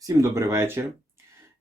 Всім добрий вечір.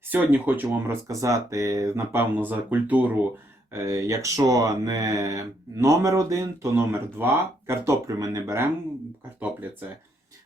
Сьогодні хочу вам розказати, напевно, за культуру, е, якщо не номер один, то номер два. Картоплю ми не беремо. Картопля це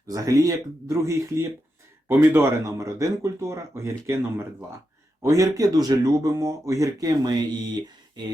взагалі як другий хліб. Помідори номер один культура, огірки номер два. Огірки дуже любимо. Огірки ми і,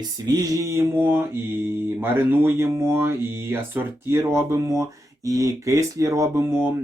свіжі їмо, і маринуємо, і асорті робимо, і кислі робимо,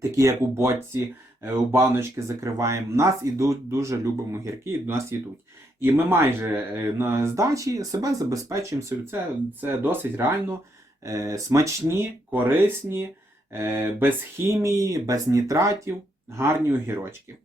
такі як у боці, у баночки закриваємо. Нас ідуть дуже любимо гірки, до нас ідуть. І ми майже е, на здачі себе забезпечуємо. Це, це досить реально е, смачні, корисні, е, без хімії, без нітратів, гарні огірочки.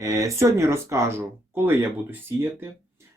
Е, Сьогодні розкажу, коли я буду сіяти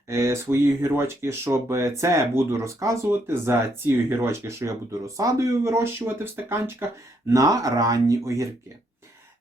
е, свої огірочки, щоб е, це буду розказувати за ці огірочки, що я буду розсадою вирощувати в стаканчиках, на ранні огірки.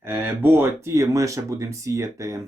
Е, Бо ті ми ще будемо сіяти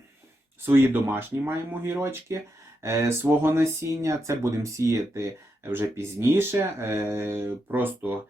свої домашні маємо огірочки е, свого насіння. Це будемо сіяти вже пізніше. е, Просто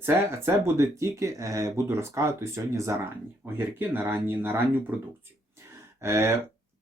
це, це буде тільки, буду розказувати сьогодні за ранні огірки на, ранні, на ранню продукцію.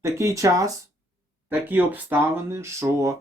Такий час, такі обставини, що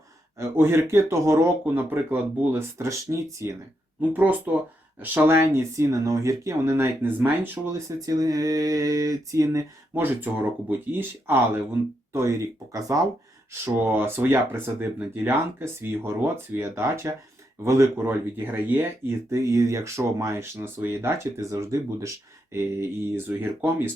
огірки того року, наприклад, були страшні ціни. Ну просто шалені ціни на огірки, вони навіть не зменшувалися ці е, ціни. Може цього року будуть інші, але він той рік показав, що своя присадибна ділянка, свій город, своя дача велику роль відіграє, і ти, і якщо маєш на своїй дачі, ти завжди будеш е, і з огірком, і з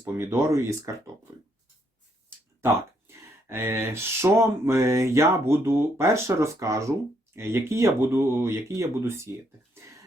помідорою, і з картоплею. Так. Е, Що я буду перше розкажу, які я буду, які я буду сіяти.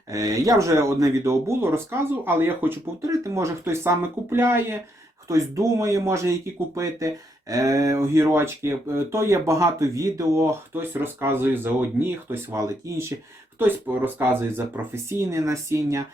Е, Я вже одне відео було, розказував, але я хочу повторити. Може хтось саме купляє, хтось думає, може які купити е, огірочки. Е, То є багато відео, хтось розказує за одні, хтось валить інші, хтось розказує за професійне насіння.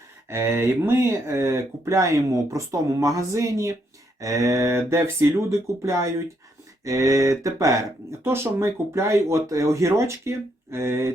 Ми купляємо в простому магазині, де всі люди купляють. Тепер, то, що ми купляємо, от огірочки,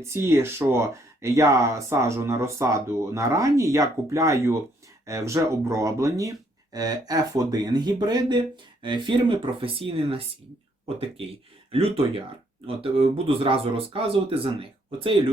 ці, що я саджу на розсаду на ранні, я купляю е, вже оброблені е, F1 гібриди е, фірми професійне насіння. Отакий. Лютояр. От буду зразу розказувати за них. Оцей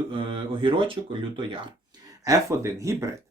огірочок лютояр. F1 гібрид.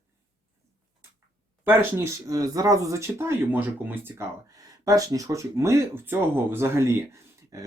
Перш ніж зразу зачитаю, може комусь цікаво. Перш ніж хочу, ми в цього взагалі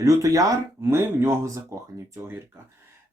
лютояр, ми в нього закохані в цього гірка.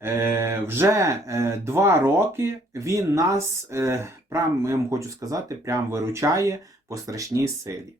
Е, вже е, два роки він нас, е, прям, я вам хочу сказати, прям виручає по страшній силі.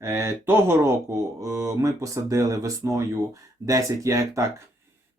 Е, того року е, ми посадили весною 10, я як так,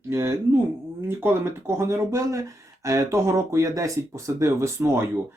е, ну, ніколи ми такого не робили. Е, того року я 10 посадив весною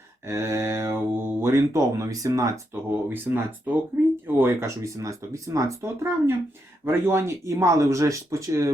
орієнтовно 18, 18 квітня, ой, я кажу 18, 18 травня в районі, і мали вже,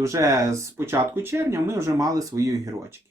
вже з початку червня ми вже мали свої огірочки.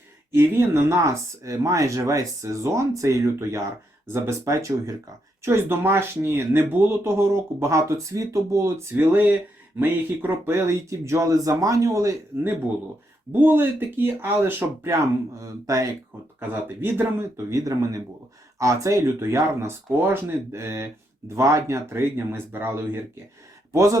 І він нас е, майже весь сезон, цей лютояр, забезпечив гірка. Щось домашнє не було того року, багато цвіту було, цвіли, ми їх і кропили, і ті бджоли заманювали, не було. Були такі, але щоб прям, е, так як от казати, відрами, то відрами не було. А цей лютояр у нас кожні е, два дня, три дня ми збирали огірки. Поза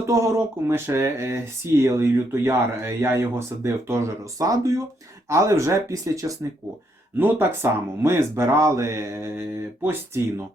того року ми ще е, сіяли лютояр, я його садив теж розсадою, але вже після часнику. Ну так само, ми збирали постійно.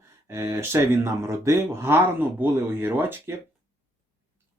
Ще він нам родив, гарно були огірочки.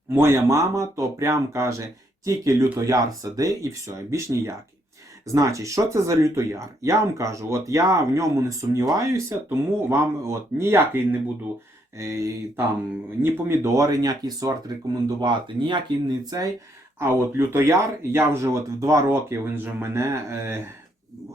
Моя мама то прям каже, тільки лютояр сади і все, більш ніякий. Значить, що це за лютояр? Я вам кажу, от я в ньому не сумніваюся, тому вам от ніякий не буду е, там ні помідори, ніякий сорт рекомендувати, ніякий не цей. А от лютояр, я вже от в два роки він же мене е,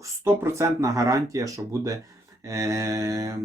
стопроцентна гарантія, що буде. Е,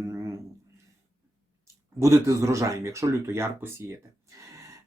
будете з врожаєм, якщо лютояр посієте.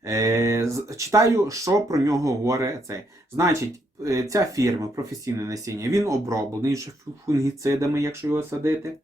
Е, читаю, що про нього говорить цей. Значить, е, ця фірма професійне насіння, він оброблений фунгіцидами, якщо його садити.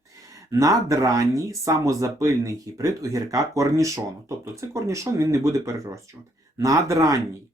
Надранній самозапильний гібрид огірка корнішону. Тобто це корнішон він не буде перерощувати. Надранній.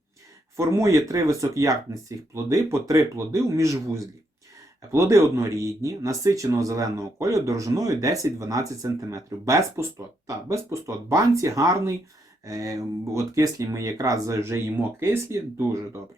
Формує три високоякісних плоди по три плоди у міжвузлі. Плоди однорідні, насиченого зеленого кольору довжиною 10-12 см. Без пустот. Так, без пустот. Банці гарний. Е, от кислі ми якраз вже їмо кислі, дуже добре.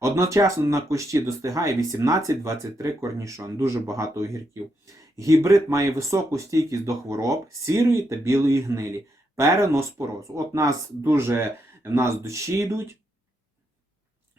Одночасно на кущі достигає 18-23 корнішон, дуже багато огірків. Гібрид має високу стійкість до хвороб, сірої та білої гнилі, переноспорозу. От нас дуже в нас дощі йдуть.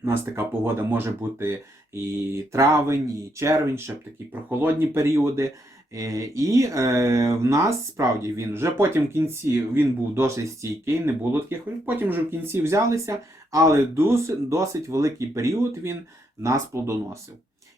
У нас така погода може бути і травень, і червень, ще такі прохолодні періоди. Е, І е, в нас справді він вже потім в кінці він був досить стійкий, не було таких. Потім вже в кінці взялися, але досить, досить великий період він нас плодоносив.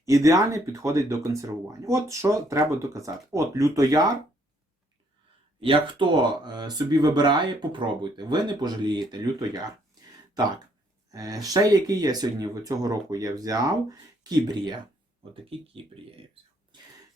Ідеально підходить до консервування. От що треба доказати. От лютояр. Як хто е, собі вибирає, попробуйте. Ви не пожалієте лютояр. Так. Е, ще який я сьогодні цього року я взяв. Кібрія. Отакий кібрія я взяв.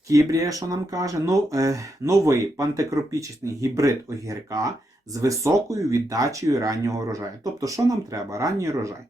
Кібрія, що нам каже? Ну, е, новий пантекропічний гібрид огірка з високою віддачею раннього рожаю. Тобто, що нам треба? Ранній рожай.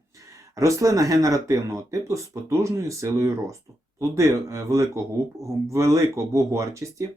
Рослина генеративного типу з потужною силою росту. Плоди е, великогуб, великобугорчасті.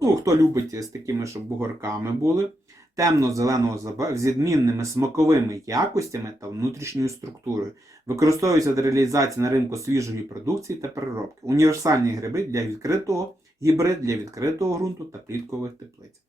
Ну, хто любить з такими, щоб бугорками були. Темно-зеленого з відмінними смаковими якостями та внутрішньою структурою. використовуються для реалізації на ринку свіжої продукції та переробки. Універсальні гриби для відкритого гібрид для відкритого ґрунту та пліткових теплиць.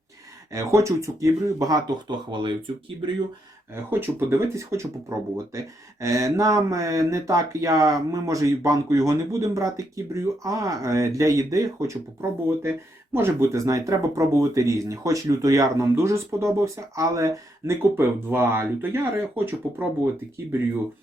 Е, Хочу цю кібрію, багато хто хвалив цю кібрію. Е, Хочу подивитись, хочу попробувати. Е, Нам е, не так, я, ми може і в банку його не будемо брати кібрію, а для їди хочу попробувати. Може бути, знаєте, треба пробувати різні. Хоч лютояр нам дуже сподобався, але не купив два лютояри, хочу попробувати кібрію.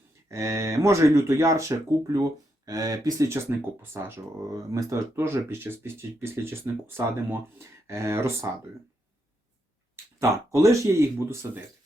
Може, лютояр ще куплю. Після часнику посаджу. Ми теж після, після, після часнику садимо розсадою. Так, коли ж я їх буду садити?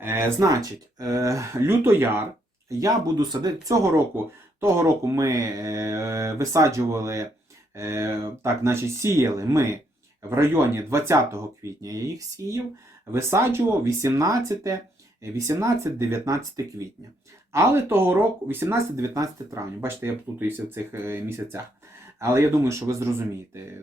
Е, значить, е, лютояр я буду садити цього року. Того року ми е, висаджували, е, так, значить, сіяли ми в районі 20 квітня я їх сіяв, висаджував 18, 18-19 квітня. Але того року, 18-19 травня, бачите, я плутаюся в цих е, місяцях. Але я думаю, що ви зрозумієте.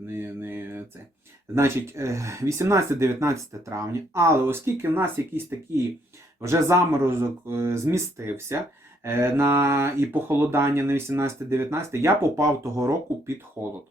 Не, не це. Значить, е, 18-19 травня. Але оскільки в нас якийсь такий вже заморозок е, змістився е, на, і похолодання на 18-19, я попав того року під холод.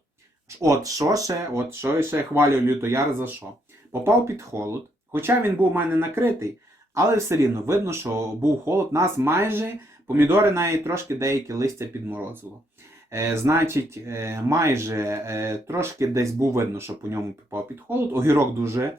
От що ще, от що ще хвалю лютояр за що? Попав під холод. Хоча він був у мене накритий, але все рівно видно, що був холод. Нас майже помідори навіть трошки деякі листя підморозило. Е, значить, е, майже е, трошки десь був видно, що по ньому попав під холод. Огірок дуже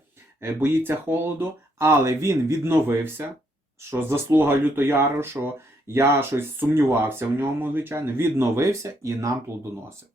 боїться холоду, але він відновився. Що заслуга лютояру, що я щось сумнівався в ньому, звичайно, відновився і нам плодоносив.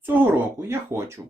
Цього року я хочу.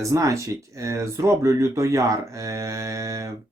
Значить, зроблю лютояр,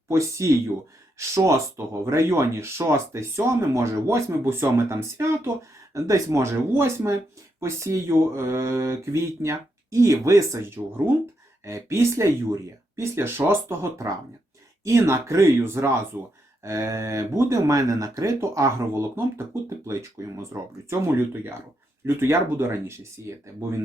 посію 6 в районі 6-7, може 8, бо 7 там свято, десь може 8 посію е, квітня і висаджу ґрунт е, після Юрія, після 6 травня. І накрию зразу, е, буде в мене накрито агроволокном, таку тепличку йому зроблю, цьому лютояру. Лютояр буду раніше сіяти, бо він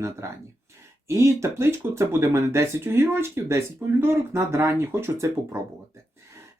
надранній. І тепличку це буде в мене 10 огірочків, 10 помідорок надранні, хочу це попробувати.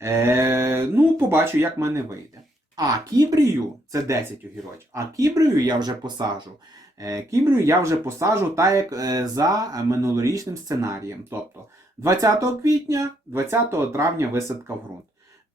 Е, ну, побачу, як в мене вийде. А кібрію це 10 огірочків. А кібрію я вже посажу. Е, кібрію я вже посажу так, як е, за минулорічним сценарієм. Тобто 20 квітня, 20 травня висадка в ґрунт.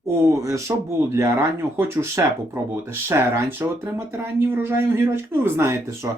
У, Що було для раннього, хочу ще попробувати ще раніше отримати ранній врожай огірочки. Ну, ви знаєте, що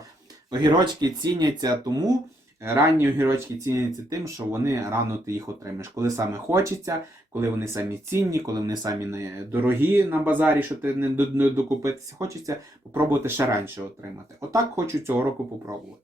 огірочки ціняться тому. Ранні огірочки ціняться тим, що вони рано ти їх отримаєш. Коли саме хочеться, коли вони самі цінні, коли вони самі не дорогі на базарі, що ти не докупитися, хочеться попробувати ще раніше отримати. Отак хочу цього року попробувати.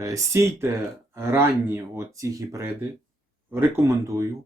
Е, Сійте ранні ці гібриди, рекомендую.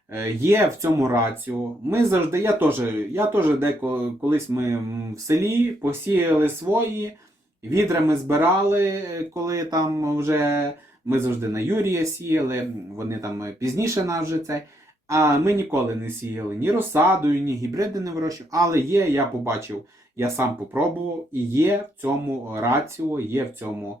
Е, Є в цьому раціо. Ми завжди, я теж, я теж деко, колись ми в селі посіяли свої, відрами збирали, е, коли там вже ми завжди на Юрія сіяли, вони там е, пізніше нас вже цей. А ми ніколи не сіяли ні розсадою, ні гібриди не вирощували. Але є, я побачив, я сам попробував, і є в цьому раціо, є в цьому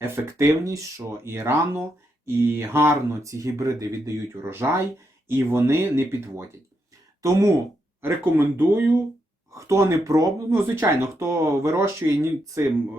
ефективність, що і рано, і гарно ці гібриди віддають урожай, і вони не підводять. Тому рекомендую, хто не пробував, ну, звичайно, хто вирощує ні цим.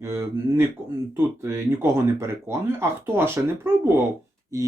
Е, е, тут е, нікого не переконую, а хто ще не пробував і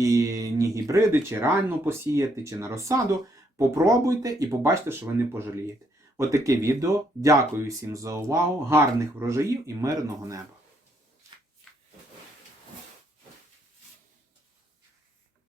ні гібриди, чи рано посіяти, чи на розсаду, попробуйте і побачите, що ви не пожалієте. Отаке відео. Дякую всім за увагу, гарних врожаїв і мирного неба.